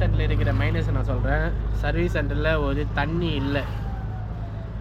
சென்டரில் இருக்கிற மைனஸ் நான் சொல்கிறேன் சர்வீஸ் சென்டரில் ஒரு தண்ணி இல்லை.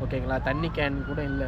ஓகேங்களா தண்ணி கேன் கூட இல்லை.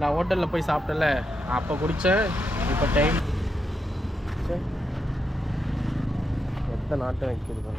நான் ஹோட்டலில் போய் சாப்பிட்டல அப்போ குடித்தேன் இப்போ டைம் எத்தனை ஆட்டம் வைக்கிறது.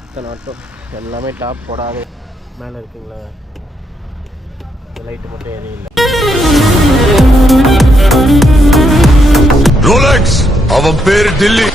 எத்தனை ஆட்டம்? எல்லாமே டாப் போடாது. மேலே இருக்குங்களா? லைட்டு மட்டும் எரியும் ரோலக்ஸ் அவன் பேரு Dilli.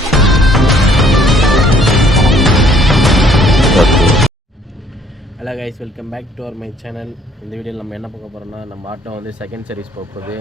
Hello guys welcome back to our my channel இந்த வீடியோவில் நம்ம என்ன பார்க்க போகிறோம்னா நம்ம ஆட்டோ வந்து செகண்ட் சர்வீஸ் போகுது.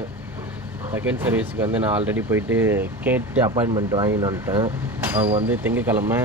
செகண்ட் சர்வீஸ்க்கு வந்து நான் ஆல்ரெடி போயிட்டு கேட்டு அப்பாயின்மெண்ட் வாங்கிட்டு வந்துட்டேன் அவங்க வந்து திங்கக்கிழமை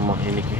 ஆமாம் இன்றைக்கி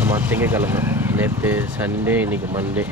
ஆமாம் திங்கக்கிழமை. நேற்று சண்டே இன்னைக்கு மண்டே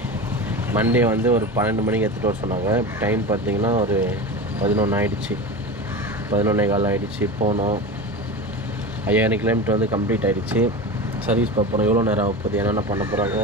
மண்டே வந்து ஒரு பன்னெண்டு மணிக்கு எடுத்துகிட்டு வர சொன்னாங்க. டைம் பார்த்திங்கன்னா ஒரு பதினொன்று ஆயிடுச்சு. பதினொன்னே கால் ஆகிடுச்சி போனோம். ஐயாயிரம் கிலோமீட்டர் வந்து கம்ப்ளீட் ஆகிடுச்சு சர்வீஸ் பார்ப்போம். எவ்வளோ நேரம் ஆக போகுது என்னென்ன பண்ண போகிறாங்க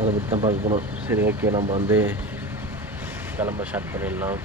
அதை பற்றி தான் பார்க்க போகிறோம் சரி ஓகே. நம்ம வந்து கிளம்ப ஸ்டார்ட் பண்ணிடலாம்.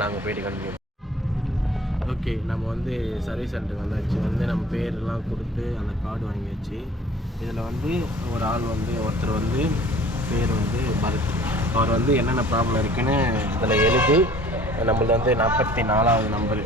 நாங்கள் போயிட்டு கண்டிப்பாக ஓகே நம்ம வந்து சர்வீஸ் சென்டருக்கு வந்தாச்சு. வந்து நம்ம பேரெல்லாம் கொடுத்து அந்த கார்டு வாங்கியாச்சு. இதில் வந்து ஒரு ஆள் வந்து ஒருத்தர் வந்து பேர் வந்து பரத். அவர் வந்து என்னென்ன ப்ராப்ளம் இருக்குன்னு இதில் எழுதி நம்மளது வந்து நாற்பத்தி நாலாவது நம்பர்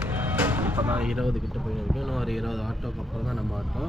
இப்போ தான் இருபது கிட்ட போயிருக்கு இன்னும் ஒரு இருபது ஆட்டோக்கு அப்புறம் தான் நம்ம ஆட்டோ.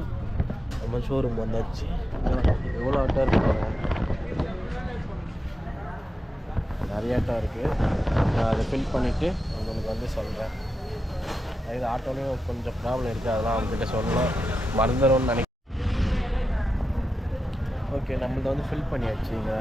நம்ம ஷோரூம் வந்தாச்சு. எவ்வளோ ஆட்டோ இருக்கு. நிறைய ஆட்டோ இருக்குது நான் அதை ஃபில் பண்ணிவிட்டு உங்களுக்கு வந்து சொல்கிறேன் இது ஆட்டோலையும் கொஞ்சம் ப்ராப்ளம் இருக்குது அதெல்லாம் அவங்ககிட்ட சொல்லலாம் மறந்துடும்னு நினைக்கிறேன் ஓகே நம்மளது வந்து ஃபில் பண்ணியாச்சு. இங்கே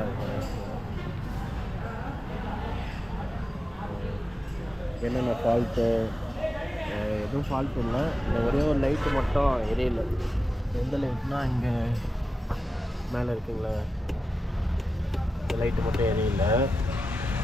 என்னென்ன ஃபால்ட்டு எதுவும் ஃபால்ட் இல்லை. இந்த ஒரே ஒரு லைட்டு மட்டும் எரியல. எந்த லைட்னா இங்கே மேலே இருக்குங்களா? இந்த லைட்டு மட்டும் எரியல.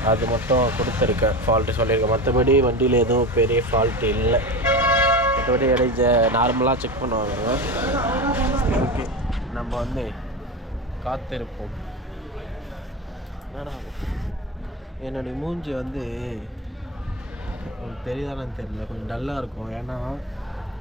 அது மட்டும் கொடுத்துருக்கேன். ஃபால்ட்டு சொல்லியிருக்கேன். மற்றபடி வண்டியில் எதுவும் பெரிய ஃபால்ட்டு இல்லை. மற்றபடி இடைஞ்ச நார்மலாக செக் பண்ணுவாங்க. ஓகே நம்ம வந்து காத்திருப்போம். என்னடா? என்னுடைய மூஞ்சி வந்து உங்களுக்கு தெரியுதானு தெரியல கொஞ்சம் டல்லாக இருக்கும். ஏன்னா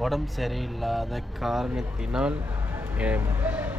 உடம்பு சரியில்லாத காரணத்தினால் என்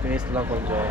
ஃபேஸ்லாம் கொஞ்சம்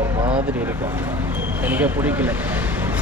ஒரு மாதிரி இருக்கும். எனக்கே பிடிக்கல.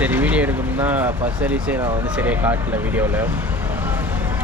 சரி வீடியோ எடுக்கணும்னா ஃபஸ்ட் சர்வீஸே நான் வந்து சரியாக காட்டல வீடியோவில்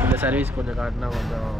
இந்த சர்வீஸ் கொஞ்சம் காட்டினா கொஞ்சம்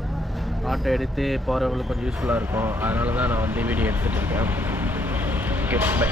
ஆட்டோ எடுத்து போகிறவங்களுக்கு கொஞ்சம் யூஸ்ஃபுல்லாக இருக்கும். அதனால தான் நான் வந்து வீடியோ எடுத்துகிட்டு இருக்கேன். ஓகே பை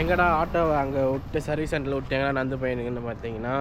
எங்கடா ஆட்டோ அங்கே விட்டு சர்வீஸ் சென்டரில் விட்டு எங்கடா நடந்து போயிருக்குன்னு பார்த்தீங்கன்னா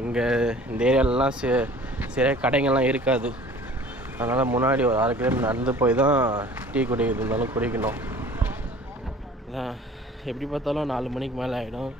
இங்கே இந்த ஏரியாலலாம் சே சரியாக கடைங்கள்லாம் இருக்காது. அதனால் முன்னாடி ஒரு ஆறு கிலோமீட்டர் நடந்து போய் தான் டீ குடி இருந்தாலும் குடிக்கணும். எப்படி பார்த்தாலும் நாலு மணிக்கு மேலே ஆகிடும்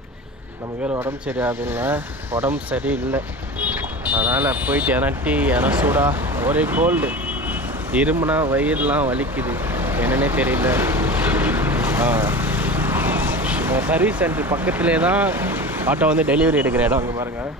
நமக்கு வேறு உடம்பு சரியாதுல்ல உடம்பு சரியில்லை. அதனால் போயிட்டு எதனா டீ எதனா சூடாக ஒரே கோல்டு இரும்புனா வயிறுலாம் வலிக்குது. என்னன்னே தெரியல. ஆ. சர்வீஸ் சென்டர் பக்கத்துலேயே தான் ஆட்டோ வந்து டெலிவரி எடுக்கிற இடம் அங்கே பாருங்கள்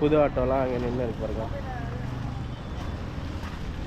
புது ஆட்டோலாம் அங்கே நின்று இருக்கு பாருங்க.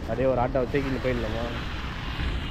அப்படியே ஒரு ஆட்டோ தூக்கிட்டு போயிடலாமா?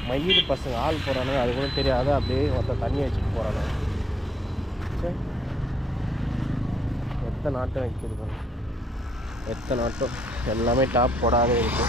மயில் பசங்க ஆள் போகிறானுங்க அது கூட தெரியாத அப்படியே ஒருத்தன் தண்ணி வச்சுட்டு போகிறானுங்க சரி எத்தனை ஆட்டோ வைக்கிறது பாருங்க. எத்தனை ஆட்டோ எல்லாமே டாப் போடாத இருக்கு.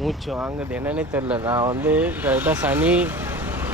மூச்சு வாங்குது என்னன்னே தெரில நான் வந்து கரெக்டாக சனி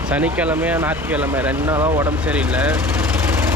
சனிக்கிழமையா ஞாயிற்றுக்கிழமை ரெண்டு நாளாக உடம்பு சரியில்லை.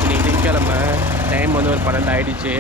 இன்றைக்கி திங்கக்கிழமை டைம் வந்து ஒரு பன்னெண்டு ஆகிடுச்சு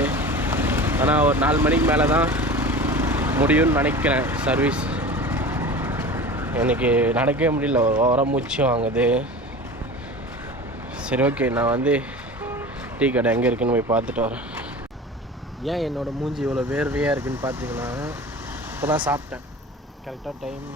ஆனால் ஒரு நாலு மணிக்கு மேலே தான் முடியும்னு நினைக்கிறேன் சர்வீஸ் எனக்கு நடக்கவே முடியல. ஒரு ஓரம் மூச்சு வாங்குது. சரி ஓகே நான் வந்து டீ கடை எங்கே இருக்குன்னு போய் பார்த்துட்டு வரேன். ஏன் என்னோட மூஞ்சி இவ்வளோ வேர்வையாக இருக்குதுன்னு பார்த்தீங்கன்னா இப்போ தான் சாப்பிட்டேன் கரெக்டாக டைம்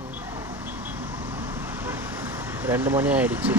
ரெண்டு மணி ஆகிடுச்சு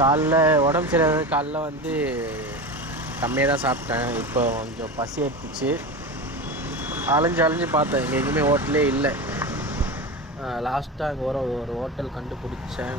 காலைல உடம்பு சரியாத காலைல வந்து கம்மியாக தான் சாப்பிட்டேன். இப்போ கொஞ்சம் பசி எடுத்துச்சு. அலைஞ்சு அலைஞ்சு பார்த்தேன். இங்கே எங்கேயுமே ஹோட்டலே இல்லை. லாஸ்ட்டாக அங்கே ஒரு ஒரு ஹோட்டல் கண்டுபிடிச்சேன்.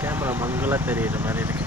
கேமரா மங்கலாக தெரியுற மாதிரி இருக்கு.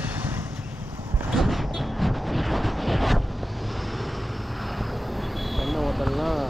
என்ன ஹோட்டல்னால்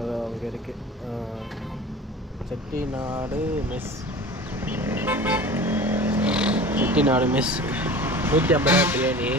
அது அங்கே இருக்குது செட்டிநாடு மெஸ் ஃபிஃப்டி நாலு மிஸ் நூற்றி ஐம்பது ரூபா பிரியாணி.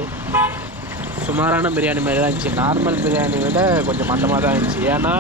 சுமாரான பிரியாணி மாதிரி தான் இருந்துச்சு. நார்மல் பிரியாணி விட கொஞ்சம் மட்டமாக தான் இருந்துச்சு. ஏன்னா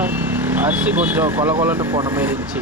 அரிசி கொஞ்சம் கொல கொலன்னு போன மாதிரி இருந்துச்சு.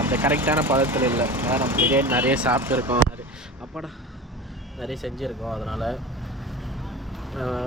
அந்த கரெக்டான பதத்தில் இல்லை. ஏன்னா நம்ம பிரியாணி நிறைய சாப்பிட்ருக்கோம் அப்போடா நிறைய செஞ்சுருக்கோம் அதனால்.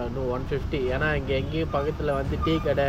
இன்னும் ஒன் ஃபிஃப்டி ஏன்னா இங்கே எங்கேயும் பக்கத்தில் வந்து டீ கடை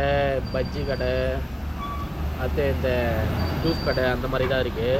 பஜ்ஜி கடை அடுத்து இந்த ஜூஸ் கடை அந்த மாதிரி தான் இருக்குது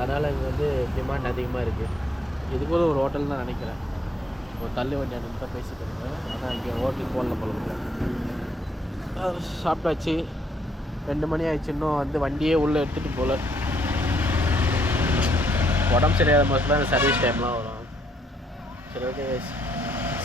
அதனால் இங்கே வந்து டிமாண்ட் அதிகமாக இருக்குது இது கூட ஒரு ஹோட்டல் தான் நினைக்கிறேன். ஒரு தள்ளி வண்டி அனுப்பி தான் பேசிட்டு இருக்கேன் ஆனால் இங்கே ஹோட்டல் போடல போல சாப்பிட்டாச்சு. ரெண்டு மணி ஆயிடுச்சு. இன்னும் வந்து வண்டியே உள்ளே எடுத்துகிட்டு போகல உடம்பு சரியாத மாதிரி தான் சர்வீஸ் டைம்லாம் வரும். சரி ஓகே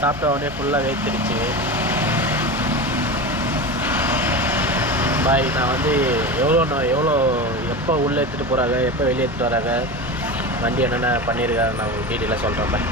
சாப்பிட்ட உடனே ஃபுல்லாக வேத்துடுச்சு பாய் நான் வந்து எவ்வளோ நான் எவ்வளோ எப்போ உள்ளே எடுத்துகிட்டு போகிறாங்க எப்போ வெளியே எடுத்துகிட்டு வராங்க வண்டி என்னென்ன பண்ணியிருக்காங்க நான் உங்களுக்கு டீட்டெயிலாக சொல்கிறேன் பாய்.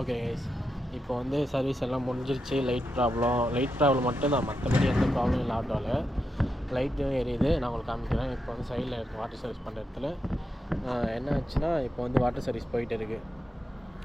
ஓகே கைஸ் இப்போ வந்து சர்வீஸ் எல்லாம் முடிஞ்சிருச்சு. லைட் ப்ராப்ளம் லைட் ப்ராப்ளம் மட்டும்தான் மற்றபடி எந்த ப்ராப்ளம் இல்லை ஆட்டோவில் லைட்டும் எரியுது. நான் உங்களுக்கு காமிக்கிறேன். இப்போ வந்து சைடில் இருக்கு வாட்டர் சர்வீஸ் பண்ணுற இடத்துல. என்ன ஆச்சுன்னா இப்போ வந்து வாட்டர் சர்வீஸ் போயிட்டு இருக்குது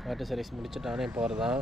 வாட்டர் சர்வீஸ் முடிச்சுட்டானே போகிறதான்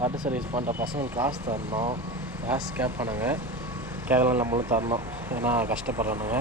வாட்டர் சர்வீஸ் பண்ணுற பசங்களுக்கு காசு தரணும். காசு கேட்பானுங்க கேட்கலாம் நம்மளும் தரணும். ஏன்னா கஷ்டப்படுறானுங்க.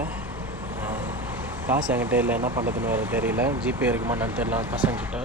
காசு என்கிட்ட இல்லை. என்ன பண்ணுறதுன்னு வேறு தெரியல. ஜிபே இருக்குமான்னு தெரியல. பசங்கிட்ட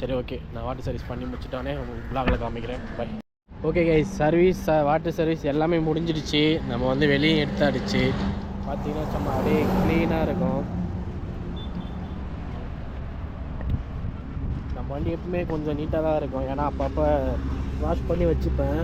சரி ஓகே நான் வாட்டர் சர்வீஸ் பண்ணி முடிச்சுட்டானே உங்களுக்கு பிளாகில் காமிக்கிறேன். Bye okay guys service water service எல்லாமே முடிஞ்சிடுச்சு. நம்ம வந்து வெளியே எடுத்தாடுச்சு பார்த்தீங்கன்னா சும்மா அப்படியே க்ளீனாக இருக்கும். நம்ம வண்டி எப்பவுமே கொஞ்சம் நீட்டாக தான் இருக்கும். ஏன்னா அப்பப்போ வாஷ் பண்ணி வச்சுப்பேன்.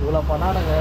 இவ்வளோ பண்ணானுங்க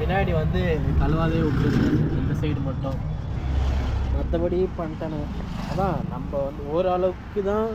பின்னாடி வந்து கழுவாதே விட்டுருக்கு இந்த சைடு மட்டும். மற்றபடி பண்ணிட்டானுங்க அதான் நம்ம வந்து ஓரளவுக்கு தான்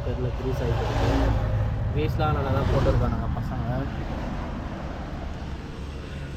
என்னன்னு தெரியல க்ரீஸ் ஆகிட்டு இருக்கு நல்லா தான் போட்டுருக்கானுங்க பசங்க.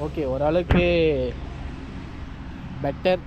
ஓகே ஓரளவுக்கு பெட்டர்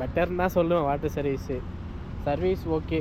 பெட்டர்னு தான் சொல்லுவேன் வாட்டர் சர்வீஸு சர்வீஸ் ஓகே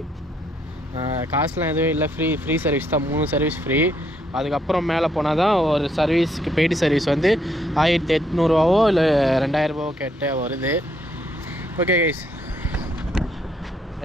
காசுலாம் எதுவும் இல்லை ஃப்ரீ ஃப்ரீ சர்வீஸ் தான் மூணு சர்வீஸ் ஃப்ரீ அதுக்கப்புறம் மேலே போனால் தான் ஒரு சர்வீஸ்க்கு பெய்டு சர்வீஸ் வந்து ஆயிரத்தி எட்நூறுவாவோ இல்லை ரெண்டாயிரரூபாவோ கேட்ட வருது. ஓகே கைஸ்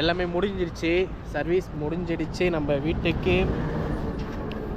எல்லாமே முடிஞ்சிருச்சு. சர்வீஸ் முடிஞ்சிடுச்சு. நம்ம வீட்டுக்கு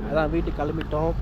அதான் வீட்டுக்கு கிளம்பிட்டோம்.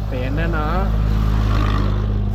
இப்போ என்னென்னா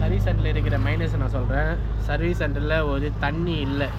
சர்வீஸ் சென்டரில் இருக்கிற மைனஸ் நான் சொல்கிறேன் சர்வீஸ் சென்டரில் ஒரு தண்ணி இல்லை.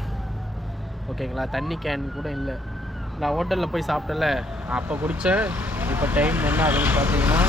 ஓகேங்களா தண்ணி கேன் கூட இல்லை. நான் ஹோட்டலில் போய் சாப்பிட்டல அப்போ குடித்தேன் இப்போ டைம் என்ன ஆகுதுன்னு பார்த்தீங்கன்னா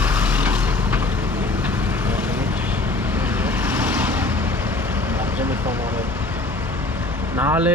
நாலு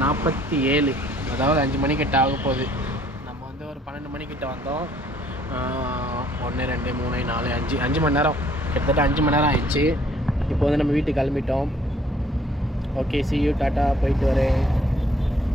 நாற்பத்தி ஏழு. அதாவது அஞ்சு மணிக்கிட்ட ஆக போகுது. நம்ம வந்து ஒரு பன்னெண்டு மணிக்கிட்ட வந்தோம். ஒன்று ரெண்டு மூணு நாலு அஞ்சு அஞ்சு மணி நேரம். கிட்டத்தட்ட அஞ்சு மணி நேரம் ஆயிடுச்சு. இப்போ வந்து நம்ம வீட்டுக்கு கிளம்பிட்டோம். ஓகே சி யூ டாட்டா போயிட்டு வரேன்.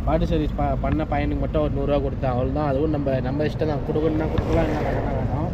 பாட்டு சர்வீஸ் ப பண்ண பையனுக்கு மட்டும் ஒரு நூறுரூவா கொடுத்தேன். அவ்வளோதான் அதுவும் நம்ம நம்ம இஷ்டம் தான். கொடுக்கணும்னா கொடுக்கலாம் என்ன வேணா வேணாம்.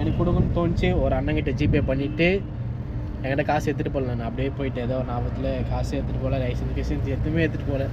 எனக்கு கொடுக்கணும்னு தோணுச்சு. ஒரு அண்ணங்கிட்ட ஜிபே பண்ணிவிட்டு என்கிட்ட காசு எடுத்துகிட்டு போகல நான். அப்படியே போயிட்டு ஏதோ நாமத்தில் காசு எடுத்துகிட்டு போகல லைசன்ஸ் லைசன்ஸ் எதுவுமே எடுத்துகிட்டு போகல.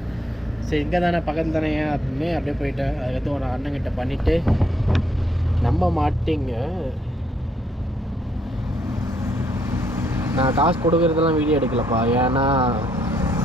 சரி இங்கே தானே பக்கத்தில் தானே ஏன் அப்படின்னு அப்படியே போயிட்டேன். அதுக்கடுத்து ஒரு அண்ணங்கிட்ட பண்ணிவிட்டு நம்ப மாட்டிங்க. நான் காசு கொடுக்குறதெல்லாம் வீடியோ எடுக்கலப்பா. ஏன்னா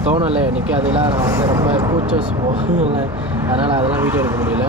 தோணலை. எனக்கு அதெல்லாம் நான் வந்து ரொம்ப கூச்சஸ் போகல அதனால் அதெல்லாம் வீடியோ எடுக்க முடியல.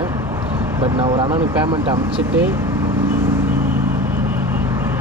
பட் நான் ஒரு அண்ணனுக்கு பேமெண்ட் அமுச்சிட்டு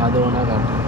அது ஒன்றா காட்டுறேன்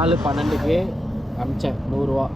நாலு பன்னெண்டுக்கு அமிச்சேன் நூறுரூவா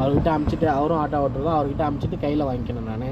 அவர்கிட்ட அமிச்சிட்டு அவரும் ஆட்டோ ஓட்டுறதும் அவர்கிட்ட அமிச்சிட்டு கையில் வாங்கிக்கணும் நான்.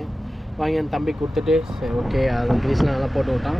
வாங்கி என் தம்பி கொடுத்துட்டு சரி ஓகே அது ரீசன் நல்லா போட்டு விட்டான்.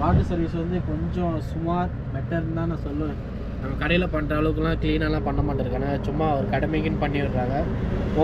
வாட்டர் சர்வீஸ் வந்து கொஞ்சம் சுமார் பெட்டர்னு தான் நான் சொல்லுவேன். நம்ம கடையில் பண்ணுற அளவுக்குலாம் க்ளீனாலாம் பண்ண மாட்டேருக்காங்க சும்மா ஒரு கடமைக்குன்னு பண்ணி விடுறாங்க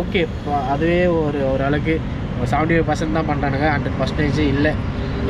ஓகே இப்போ அதுவே ஒரு ஒரு செவன்டி செவன்ட்டி ஃபைவ் பர்சன்ட் தான் பண்ணுறானுங்க ஹண்ட்ரட் பர்சன்டேஜ் இல்லை.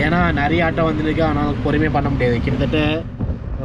ஏன்னா நிறைய ஆட்டோ வந்துருக்கு. ஆனால் பொறுமையாக பண்ண முடியாது. கிட்டத்தட்ட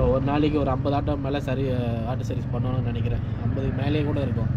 ஒரு நாளைக்கு ஒரு ஐம்பது ஆட்டோ மேலே சரி ஆட்டோ சர்வீஸ் பண்ணணும்னு நினைக்கிறேன். ஐம்பதுக்கு மேலேயே கூட இருக்கும்.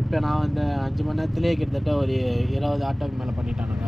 இப்போ நான் வந்து அஞ்சு மணி நேரத்துலேயே கிட்டத்தட்ட ஒரு இருபது ஆட்டோக்கு மேலே பண்ணிட்டானுங்க.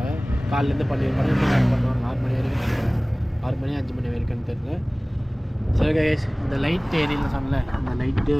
காலிலேருந்து பன்னெண்டு மணி வரைக்கும் பண்ணுவாங்க ஆறு மணி வரைக்கும் ஆறு மணி அஞ்சு மணி வரைக்கும் தெரியல சரி guys இந்த லைட் ஏரியில் சொன்னல இந்த லைட்டு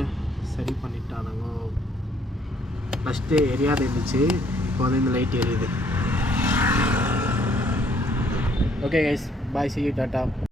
சரி பண்ணிட்டானுங்க. ஃபஸ்ட்டு எரியாது இருந்துச்சு இப்போ வந்து இந்த லைட் எரியுது okay guys bye see tata